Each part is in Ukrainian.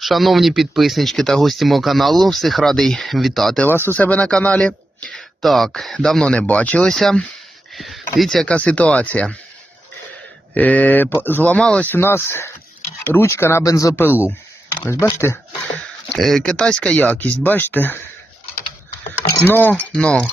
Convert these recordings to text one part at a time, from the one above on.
Шановні підписнички та гості мого каналу, всіх радий вітати вас у себе на каналі. Так, давно не бачилися. Дивіться, яка ситуація. Е, зламалась у нас ручка на бензопилу. Ось бачите? Е, китайська якість, бачите? Но, но.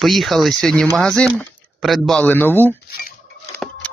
Поїхали сьогодні в магазин, придбали нову,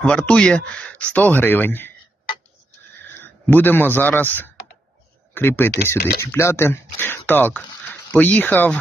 вартує 100 гривень. Будемо зараз кріпити сюди, чіпляти. Так, поїхав,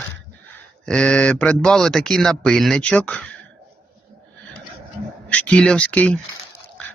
е, придбали такий напильничок штілівський.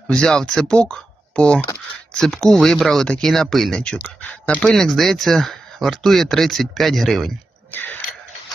Взяв цепок, по цепку вибрали такий напильничок. Напильник, здається, вартує 35 гривень.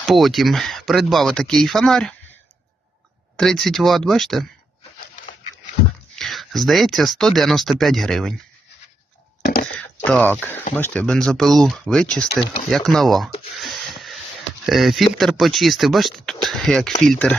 Потім придбав такий фонарь 30 Вт, бачите? Здається, 195 гривень. Так, бачите, бензопилу вичистив, як нова. Е, Фільтр почистив, бачите, тут як фільтр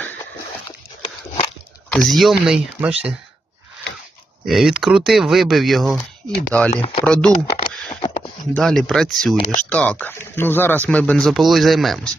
зйомний, бачите? Е, Відкрутив, вибив його і далі. Продув, далі працюєш. Так, ну зараз ми бензопилою займемось.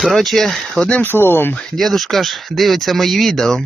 Коротше, одним словом, дідушка ж дивиться мої відео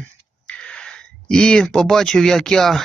і побачив, як я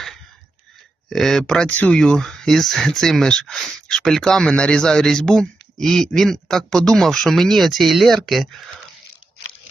працюю із цими ж шпильками, нарізаю різьбу. І він так подумав, що мені оцієї лерки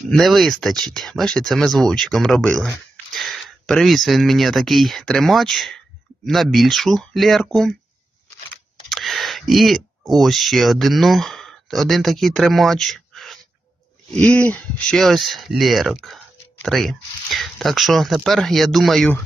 не вистачить. Бачите, це ми з Вовчиком робили. Привіз він мені такий тримач на більшу лерку. І ось ще один, ну, один такий тримач. І ще ось лерок. Три. Так що тепер, я думаю,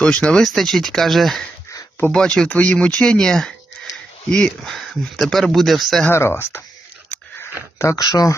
точно вистачить. Каже, побачив твої мучення, і тепер буде все гаразд. Так що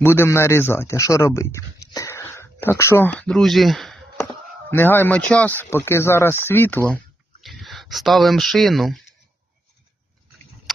будемо нарізати. А що робити? Так що, друзі, не гаймо час, поки зараз світло. Ставимо шину.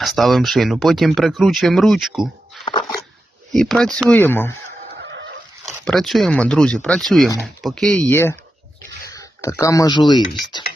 Ставимо шину, потім прикручуємо ручку і працюємо. Працюємо, друзі, працюємо, поки є така можливість.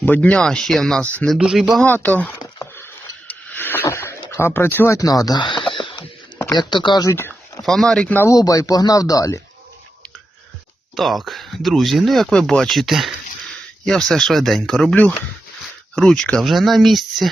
Бо дня ще в нас не дуже багато, а працювати треба. Як то кажуть, фонарик на лоба і погнав далі. Так, друзі, ну як ви бачите, я все швиденько роблю. Ручка вже на місці.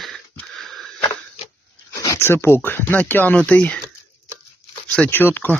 Цепок натягнутий. Все чітко.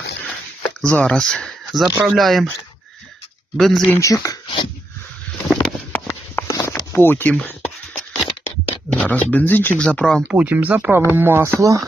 Зараз заправляємо бензинчик. Потім зараз бензинчик заправимо, потім заправимо масло.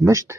Бачите?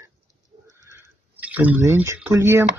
Бензинчик польємо.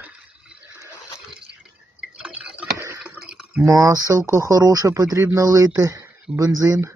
Маселко хороше потрібно лити в бензин.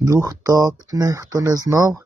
Двохтактне, хто не знав,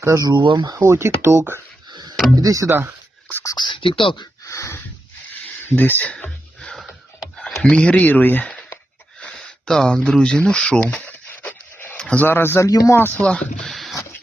кажу вам. О, тік-ток. Іди сюди. Тік-ток. Десь мігрірує. Так, друзі, ну що. Зараз залью масло,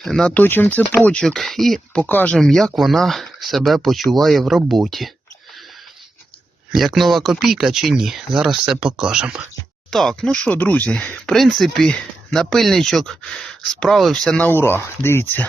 наточимо цепочок і покажемо, як вона себе почуває в роботі. Як нова копійка чи ні. Зараз все покажемо. Так, ну що, друзі, в принципі, напильничок справився на ура. Дивіться,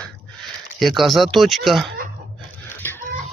яка заточка.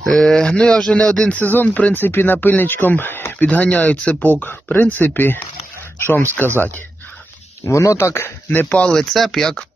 Е, ну, я вже не один сезон, в принципі, напильничком підганяю цепок. В принципі, що вам сказати? Воно так не палить цеп, як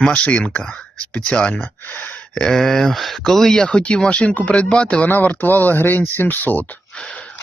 машинка спеціальна. Е, коли я хотів машинку придбати, вона вартувала гривень 700.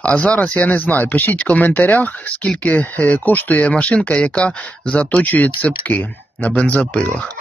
А зараз я не знаю. Пишіть в коментарях, скільки е, коштує машинка, яка заточує цепки на бензопилах.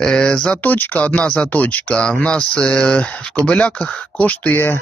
Е, Заточка, одна заточка, в нас е, в кобеляках коштує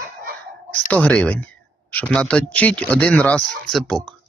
100 гривень, щоб наточити один раз цепок.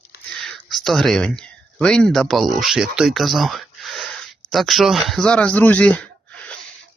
100 гривень. Винь да полош, як той казав. Так що зараз, друзі,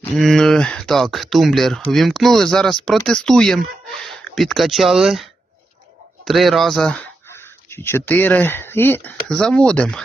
е, так, тумблер вімкнули, зараз протестуємо. Підкачали три рази чи чотири і заводимо.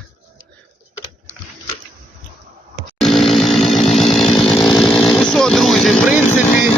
що, друзі, в принципі.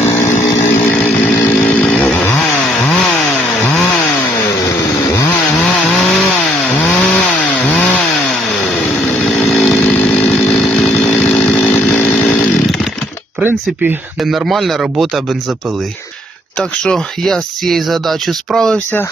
В принципі, нормальна робота бензопили. Так що я з цією задачею справився,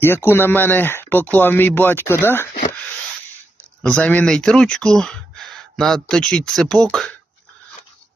яку на мене поклав мій батько, да? замінить ручку, наточить цепок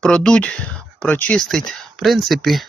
продуть, прочистить. В принципі,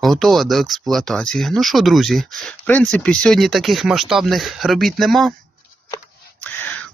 готова до експлуатації. Ну що, друзі, в принципі, сьогодні таких масштабних робіт нема.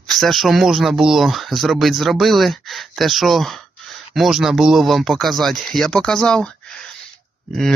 Все, що можна було зробити, зробили. Те, що можна було вам показати, я показав.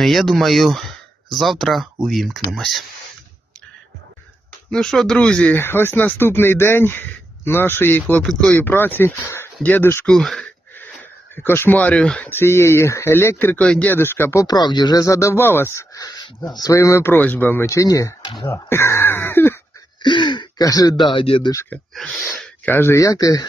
Я думаю, завтра увімкнемось. Ну що, друзі, ось наступний день нашої клопіткої праці. Дідушку кошмарю цієї електрикою. Дідушка, по правді, вже задавав вас Да, своїми просьбами, чи ні? да. Каже, да, дедушка. Каже, як ти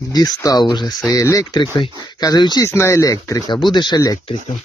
дістав уже своєю електрикою. Каже, вчись на електрика, будеш електриком.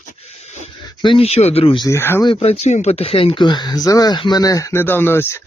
Ну нічого, друзі, а ми працюємо потихеньку. Зове мене недавно ось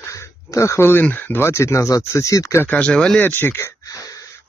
та хвилин 20 назад сусідка каже, Валерчик,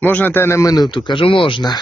можна тебе на минуту? Кажу, можна.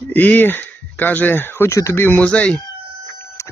І каже, хочу тобі в музей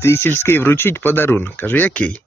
твій сільський вручить подарунок. Кажу, який?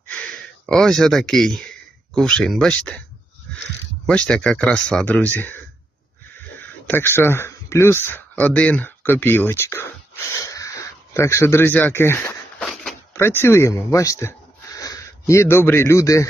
Ось отакий кувшин, бачите? Бачите, яка краса, друзі. Так що плюс один в копілочку. Так що, друзяки, працюємо, бачите? Є добрі люди,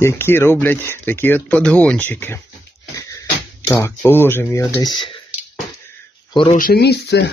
які роблять такі от подгончики. Так, положимо його десь хороше місце.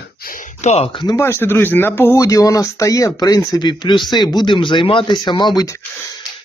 Так, ну бачите, друзі, на погоді воно стає, в принципі, плюси. Будемо займатися, мабуть,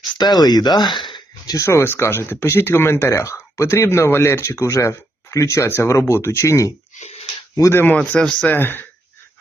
стелею, да? Чи що ви скажете? Пишіть в коментарях. Потрібно Валерчику вже включатися в роботу чи ні. Будемо це все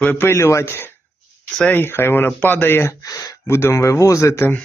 випилювати. Цей, хай воно падає, будемо вивозити.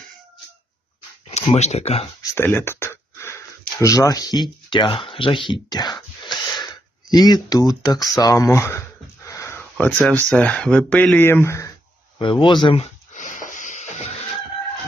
Бачите, яка стеля тут. Жахіття, жахіття. І тут так само. Оце все випилюємо, вивозимо.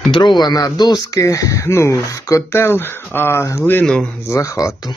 Дрова на доски, ну, в котел, а глину за хату.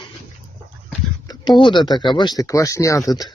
Та погода така, бачите, квашня тут.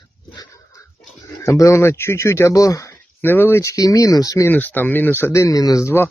Аби воно чуть-чуть, або невеличкий мінус, мінус там, мінус один, мінус два,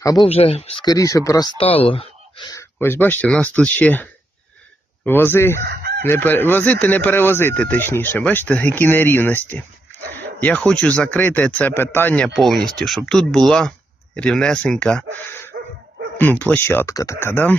або вже скоріше простало. Ось бачите, у нас тут ще вози, не пере... возити, не перевозити, точніше, бачите, які нерівності. Я хочу закрити це питання повністю, щоб тут була рівнесенька ну, площадка така, да?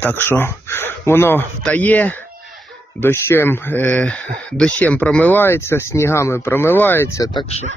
Так що воно втає, дощем, е, дощем промивається, снігами промивається, так що.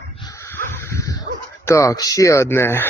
Так, ще одне.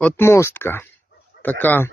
Отмостка. Така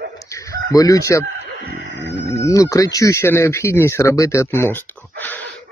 болюча, ну, кричуща необхідність робити отмостку.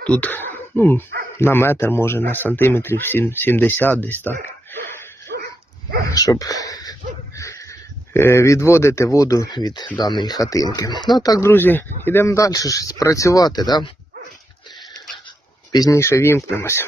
Тут, ну, на метр, може, на сантиметрів 70 десь так щоб е, відводити воду від даної хатинки. Ну так, друзі, йдемо далі щось працювати, да? Пізніше вімкнемось.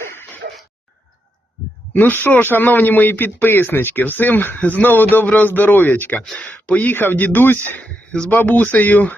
Ну що, шановні мої підписнички, всім знову доброго здоров'ячка. Поїхав дідусь з бабусею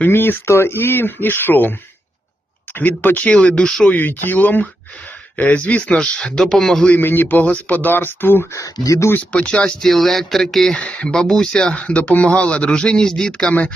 в місто і, що? Відпочили душою і тілом. Е, Звісно ж, допомогли мені по господарству. Дідусь по часті електрики, бабуся допомагала дружині з дітками.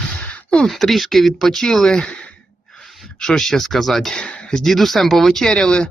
Ну, трішки відпочили. Що ще сказати? З дідусем повечеряли.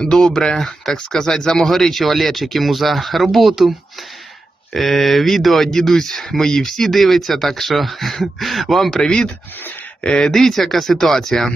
Добре, так сказати, замогоричив Олечик йому за роботу. Е, відео дідусь мої всі дивиться, так що вам привіт. Е, дивіться, яка ситуація.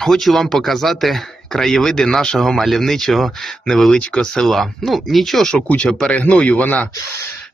Хочу вам показати краєвиди нашого мальовничого невеличкого села. Ну, нічого, що куча перегною, вона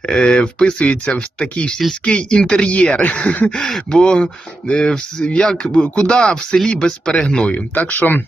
е, вписується в такий сільський інтер'єр. Бо е, як, куди в селі без перегною? Так що.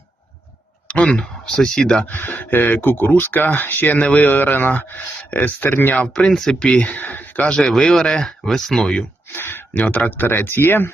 Он сусіда е, кукурузка ще не виорена, е, стерня, в принципі, каже, виоре весною. У нього тракторець є.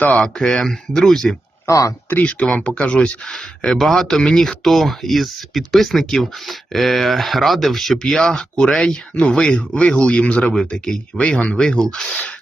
Так, е, друзі. А, трішки вам покажу. ось. Е, Багато мені хто із підписників е, радив, щоб я курей, ну, ви- вигул їм зробив такий. Вигон, вигул.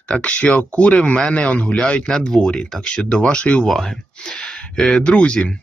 Так що кури в мене он гуляють на дворі. Так що до вашої уваги. Е, друзі,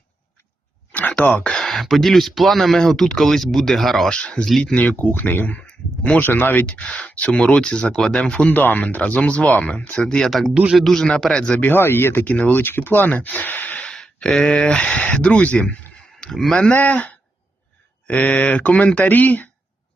так, поділюсь планами. Отут колись буде гараж з літньою кухнею. Може, навіть в цьому році закладемо фундамент разом з вами. Це я так дуже-дуже наперед забігаю, є такі невеличкі плани. Е, друзі, мене е, коментарі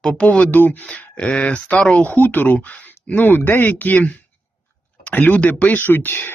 по поводу е, старого хутору. Ну, деякі люди пишуть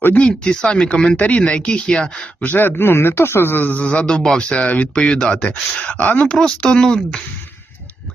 одні ті самі коментарі, на яких я вже ну, не то, що за- за- задовбався відповідати, а ну просто, ну,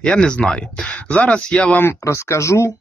я не знаю. Зараз я вам розкажу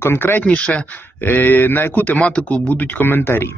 конкретніше, е, на яку тематику будуть коментарі.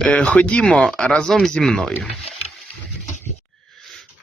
Е, Ходімо разом зі мною.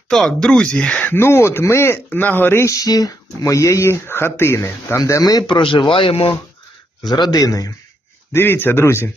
Так, друзі, ну от ми на горищі моєї хатини, там, де ми проживаємо з родиною. Дивіться, друзі,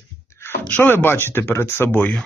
що ви бачите перед собою?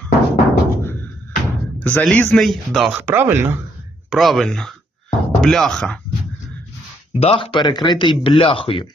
Залізний дах, правильно? Правильно. Бляха. Дах перекритий бляхою.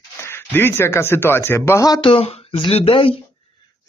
Дивіться, яка ситуація. Багато з людей,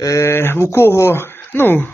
е, у кого ну,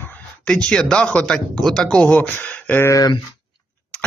тече дах отак, отакого е,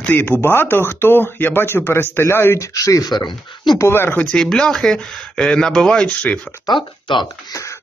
типу. Багато хто, я бачу, перестеляють шифером. Ну, поверху цієї бляхи е, набивають шифер. Так? Так.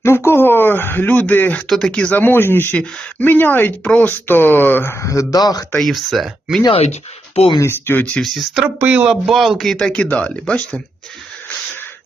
Ну, в кого люди, хто такі заможніші, міняють просто дах та і все. Міняють повністю ці всі стропила, балки і так і далі. Бачите?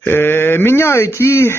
Е, міняють і,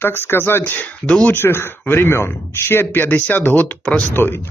так сказати, до лучших времен. Ще 50 год простоїть.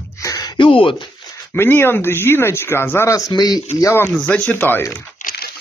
І от, мені жіночка, зараз ми, я вам зачитаю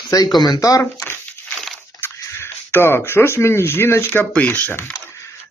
цей коментар. Так, що ж мені жіночка пише?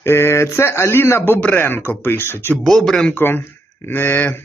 Е, Це Аліна Бобренко пише, чи Бобренко. Е,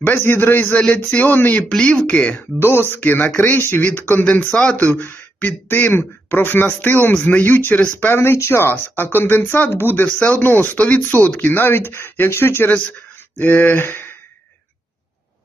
Без гідроізоляційної плівки доски на криші від конденсату під тим профнастилом зниють через певний час, а конденсат буде все одно 100%, навіть якщо через е,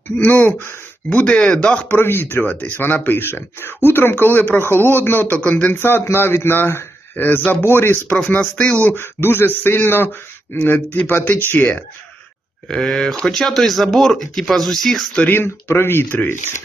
ну, буде дах провітрюватись, вона пише. Утром, коли прохолодно, то конденсат навіть на е, заборі з профнастилу дуже сильно м, типа, тече. Е, хоча той забор типа, з усіх сторін провітрюється.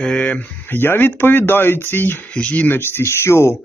Е, я відповідаю цій жіночці, що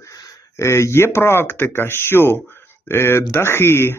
е, є практика, що е, дахи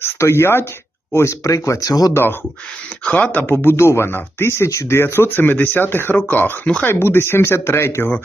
стоять, ось приклад цього даху. Хата побудована в 1970-х роках. Ну, хай буде 73-го.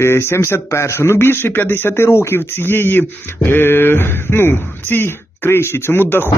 е, 71-го, ну більше 50 років цієї, е, ну, цій криші, цьому даху.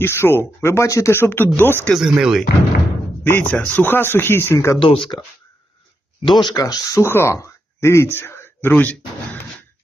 І що? Ви бачите, щоб тут доски згнили? Дивіться, суха сухісінька доска. Дошка ж суха. Дивіться, друзі.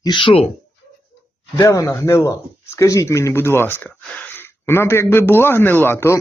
І що? Де вона гнила? Скажіть мені, будь ласка. Вона б якби була гнила, то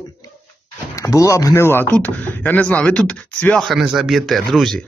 була б гнила. Тут, я не знаю, ви тут цвяха не заб'єте, друзі.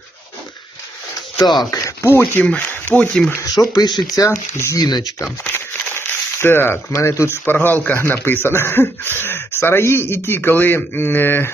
Так, потім, потім, що пише ця жіночка? Так, в мене тут шпаргалка написана. Сараї і ті, коли е,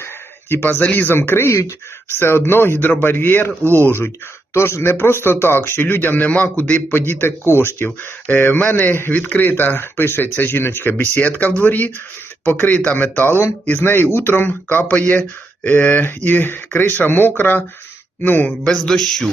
типа залізом криють, все одно гідробар'єр ложуть. Тож не просто так, що людям нема куди подіти коштів. Е, в мене відкрита, пише ця жіночка, бесідка в дворі, покрита металом, і з неї утром капає е, і криша мокра, ну, без дощу.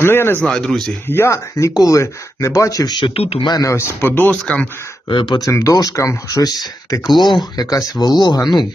Ну, я не знаю, друзі. Я ніколи не бачив, що тут у мене ось по доскам, е, по цим дошкам щось текло, якась волога. Ну,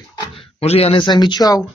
може, я не замічав.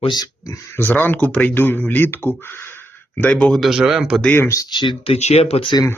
Ось зранку прийду влітку. Дай Бог доживем, подивимось, чи тече по цим,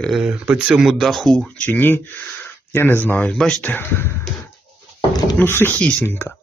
е, по цьому даху, чи ні. Я не знаю. Бачите? Ну, сухісінька.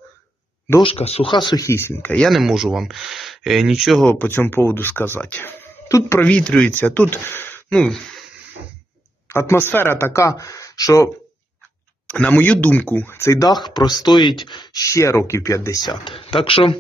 Дошка суха сухісінька. Я не можу вам е, нічого по цьому поводу сказати. Тут провітрюється, тут, ну, атмосфера така, що, на мою думку, цей дах простоїть ще років 50. Так що.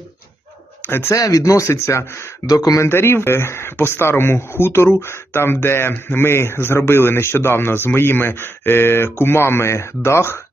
Це відноситься до коментарів е, по старому хутору, там, де ми зробили нещодавно з моїми е, кумами дах.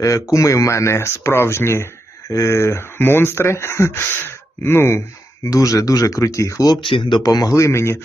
Е, куми в мене справжні монстри. Ну, Дуже-дуже круті хлопці, допомогли мені.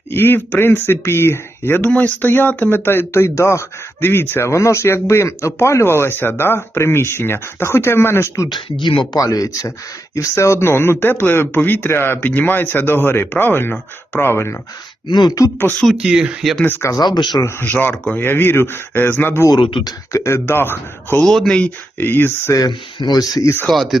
І, в принципі, я думаю, стоятиме той, той дах. Дивіться, воно ж якби опалювалося, да, приміщення. Та хоча в мене ж тут дім опалюється. І все одно, ну, тепле повітря піднімається до гори, правильно? Правильно. Ну, тут, по суті, я б не сказав би, що жарко. Я вірю, е, з надвору тут е, дах холодний, із, е, ось, із хати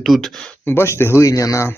тут, ну, бачите, глиняна.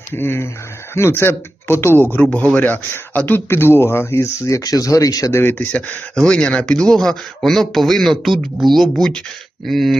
Ну, це потолок, грубо говоря. А тут підлога, із, якщо з горища дивитися, глиняна підлога, воно повинно тут було бути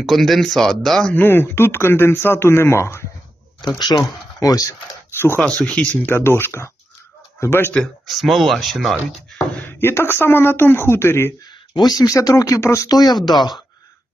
конденсат. Да? Ну, тут конденсату нема. Так що, ось, суха, сухісінька дошка. Бачите, смола ще навіть. І так само на тому хуторі. 80 років простояв дах.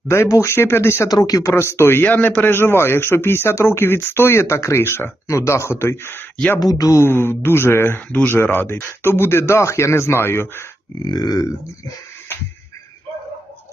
Дай Бог ще 50 років простої. Я не переживаю. Якщо 50 років відстоє та криша, ну дах отой, я буду дуже дуже радий. То буде дах, я не знаю. Е,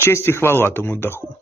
Честь і хвала тому даху.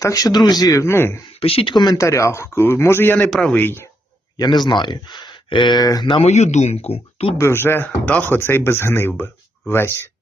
Так що, друзі, ну, пишіть в коментарях. Може я не правий. Я не знаю. Е, на мою думку, тут би вже дах оцей би згнив би весь.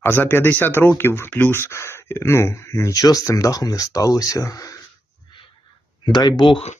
А за 50 років плюс, ну, нічого з цим дахом не сталося. Дай Бог.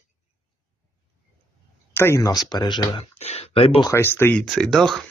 Та і нас переживе. Дай Бог, хай стоїть цей дах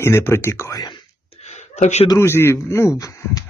і не протікає. Так що, друзі, ну,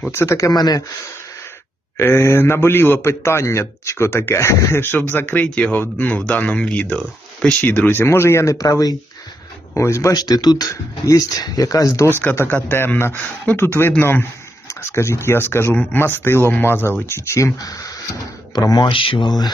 оце таке мене е, наболіло питання, таке, щоб закрити його ну, в даному відео. Пишіть, друзі, може я не правий. Ось, бачите, тут є якась доска така темна. Ну тут видно, скажіть, я скажу, мастилом мазали чи чим промащували.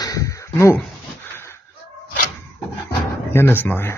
Ну, я не знаю.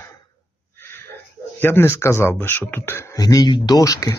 Я б не сказав би, що тут гніють дошки.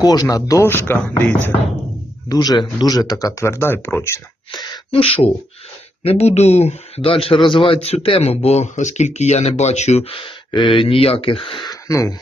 Кожна дошка, дивіться, дуже, дуже така тверда і прочна. Ну що, не буду далі розвивати цю тему, бо оскільки я не бачу е, ніяких, ну,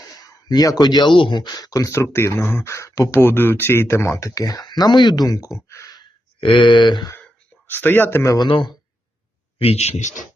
ніякого діалогу конструктивного по поводу цієї тематики. На мою думку, е, стоятиме воно вічність.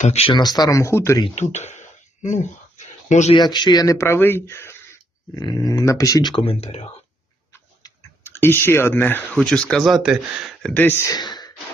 Так що на старому хуторі тут, ну, може, якщо я не правий, напишіть в коментарях. І ще одне хочу сказати, десь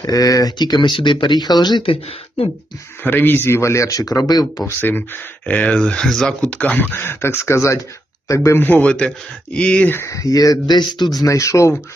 е, тільки ми сюди переїхали жити, ну, ревізії Валерчик робив по всім е, закуткам, так сказати, так би мовити. І я десь тут знайшов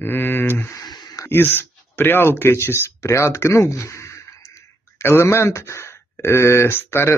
м, із прялки чи з прядки, ну, елемент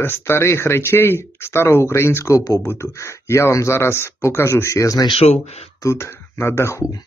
старих речей старого українського побуту. Я вам зараз покажу, що я знайшов тут на даху.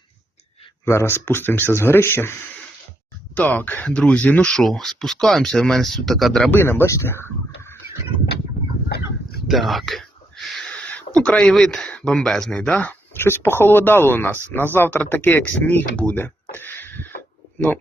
Зараз спустимося з горища. Так, друзі, ну що, спускаємося. У мене тут така драбина, бачите? Так. Ну, краєвид бомбезний, да? Щось похолодало у нас. На завтра таке, як сніг буде. Ну,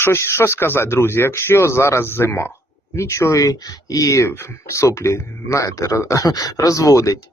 що, що сказати, друзі, якщо зараз зима, нічого і, соплі, знаєте, розводить.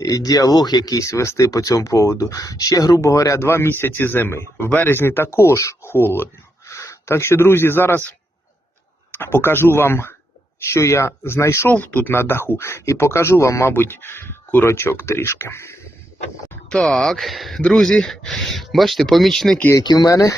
І діалог якийсь вести по цьому поводу. Ще, грубо говоря, два місяці зими. В березні також холодно. Так що, друзі, зараз покажу вам, що я знайшов тут на даху, і покажу вам, мабуть, курочок трішки. Так, друзі, бачите, помічники, які в мене.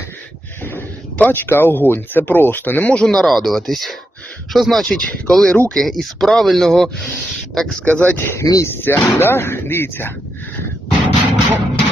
Тачка огонь, це просто, не можу нарадуватись. Що значить, коли руки із правильного, так сказати, місця, да? Дивіться.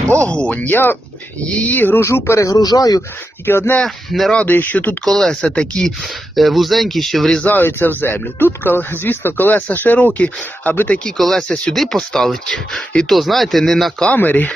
Огонь. Я її гружу, перегружаю. Тільки одне не радує, що тут колеса такі е, вузенькі, що врізаються в землю. Тут, звісно, колеса широкі, аби такі колеса сюди поставити. І то, знаєте, не на камері,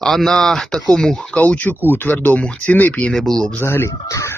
а на такому каучуку твердому. Ціни б її не було взагалі.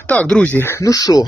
Так, друзі, ну що,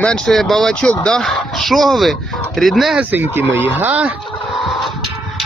менше балачок, да? Що ви? Ріднесенькі мої, га?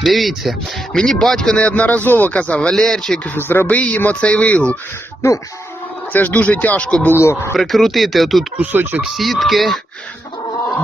Дивіться, мені батько неодноразово казав, Валерчик, зроби їм оцей вигул. Ну, це ж дуже тяжко було прикрутити отут кусочок сітки.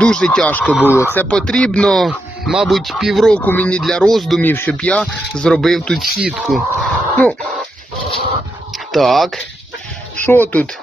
Дуже тяжко було. Це потрібно, мабуть, півроку мені для роздумів, щоб я зробив тут сітку. Ну, так. Що тут?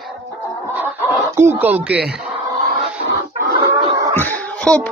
Куколки. Хоп,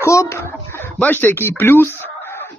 хоп. Бачите, який плюс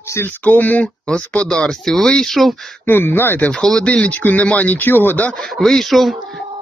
в сільському господарстві. Вийшов, ну, знаєте, в холодильничку нема нічого, да? Вийшов,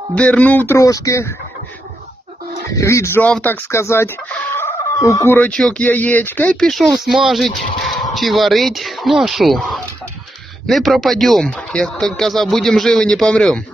дирнув трошки, віджав, так сказати, у курочок яєчка і пішов смажить чи варить. Ну а що? Не пропадем. Як то казав, будемо живі, не помрем.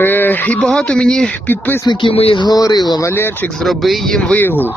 Е, і багато мені підписників моїх говорило, Валерчик, зроби їм вигул.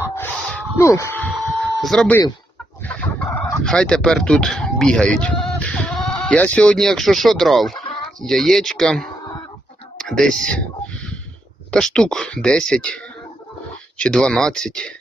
Ну, зробив. Хай тепер тут бігають. Я сьогодні, якщо що, драв, яєчка десь та штук 10 чи 12.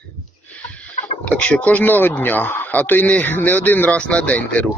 Так що кожного дня, а то й не, не один раз на день деру.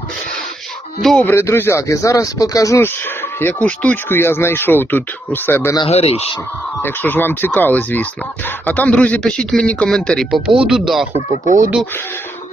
Добре, друзяки, зараз покажу ж, яку штучку я знайшов тут у себе на горищі. Якщо ж вам цікаво, звісно. А там, друзі, пишіть мені коментарі по поводу даху, по поводу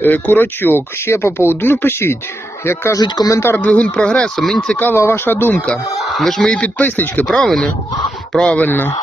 е, курочок, ще по поводу. Ну пишіть. Як кажуть, коментар двигун прогресу, мені цікава ваша думка. Ви ж мої підписнички, правильно? Правильно.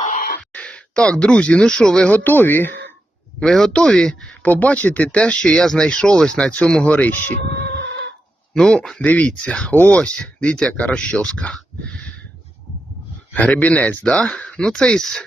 Так, друзі, ну що, ви готові? Ви готові побачити те, що я знайшов ось на цьому горищі? Ну, дивіться, ось, дивіться, яка розчоска. Гребінець, да? Ну, це із,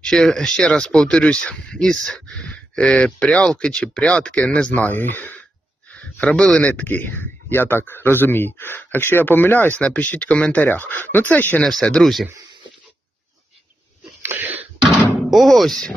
ще, ще раз повторюсь, із е, прялки чи прятки, не знаю. Робили нитки, я так розумію. Якщо я помиляюсь, напишіть в коментарях. Ну, це ще не все, друзі. Ось.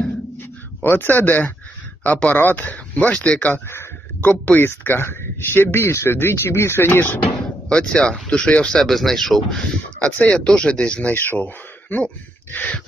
Оце де апарат. Бачите, яка копистка. Ще більше, вдвічі більше, ніж оця, ту, що я в себе знайшов. А це я теж десь знайшов. Ну,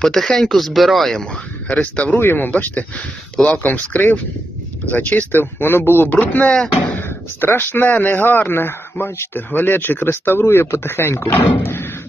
потихеньку збираємо, реставруємо, бачите, лаком вскрив, зачистив. Воно було брудне, страшне, негарне. Бачите, Валерчик реставрує потихеньку.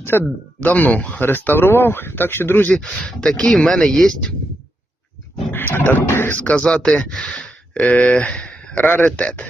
Це давно реставрував. Так що, друзі, такий в мене є, так сказати, е, раритет.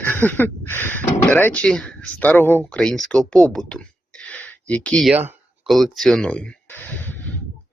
Речі старого українського побуту, які я колекціоную.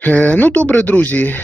Е, ну, добре, друзі.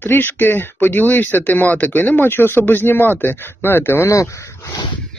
Трішки поділився тематикою, нема чого особо знімати. Знаєте, воно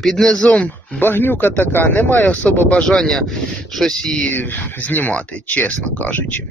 під низом багнюка така, немає особо бажання щось її знімати, чесно кажучи.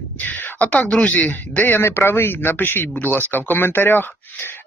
А так, друзі, де я не правий, напишіть, будь ласка, в коментарях.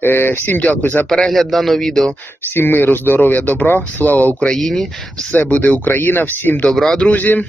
Е, всім дякую за перегляд даного відео. Всім миру, здоров'я, добра. Слава Україні! Все буде Україна. Всім добра, друзі.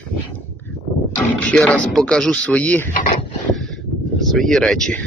Ще раз покажу свої, свої речі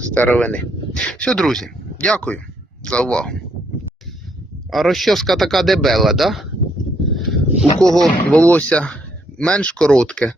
старовини. Все, друзі, дякую за увагу. А розчоска така дебела, да? У кого волосся менш коротке,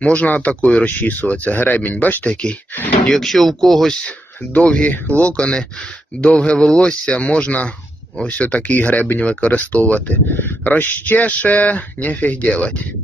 можна такою розчісуватися. Гребінь, бачите який? Якщо у когось довгі локони, довге волосся, можна ось отакий гребінь використовувати. Розчеше, нефіг делать.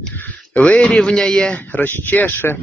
Вирівняє, розчеше.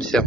Все.